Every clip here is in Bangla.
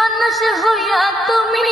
মানুষ হইয়া তুমি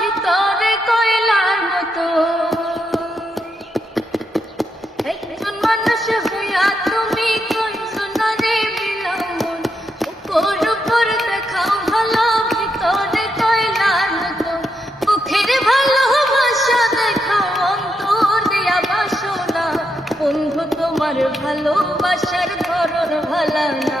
ভালোবাসার ধরন ভালা না।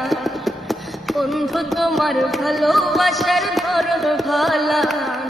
বন্ধু, তোমার ভালোবাসার ধরন ভালা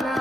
না।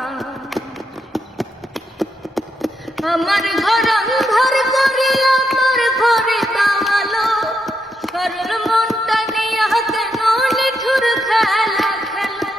আমার ঘর অন্ধর করিয়া তোর ঘরে দাওয়ালো সরল মনটা নিয়ে কেন নিঠুর খেলা খেলো।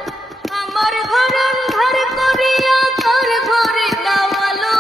আমার ঘর অন্ধর করিয়া তোর ঘরে দাওয়ালো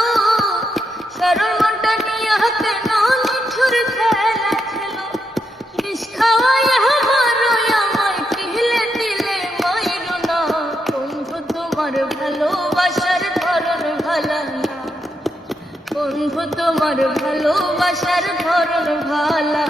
সরল মনটা নিয়ে কেন তোমার ভালোবাসার ধরন ভালা বন্ধু, তোমার ভালোবাসার ধরন ভালা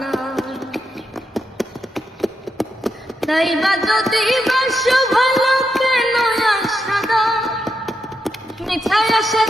না তাই বা যদি বাস ভালো, কেন আশা মিঠাই আশা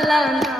ধরন ভালা না।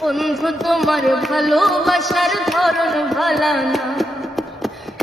বন্ধু, তোমার ভালোবাসার ধরন ভালা না।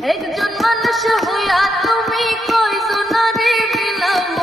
একজন মানুষ হইয়া তুমি দিলাম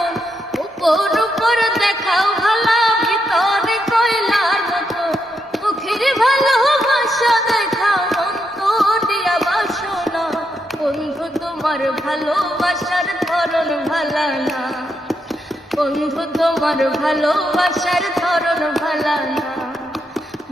উপর উপর দেখাও ভালা, ভিতরে কয়লার মতো। মুখের ভালোবাসা দেখাও অন্তর দিয়া বাসনা। বন্ধু, তোমার ভালোবাসার ধরন ভালা না। বন্ধু, তোমার ভালোবাসার ধরন ভালা না।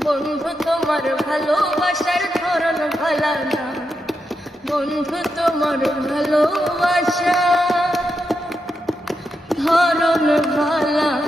বন্ধু, তোমার ভালোবাসার ধরন ভালা না। বন্ধু, তোমার ভালোবাসা ধরন ভালা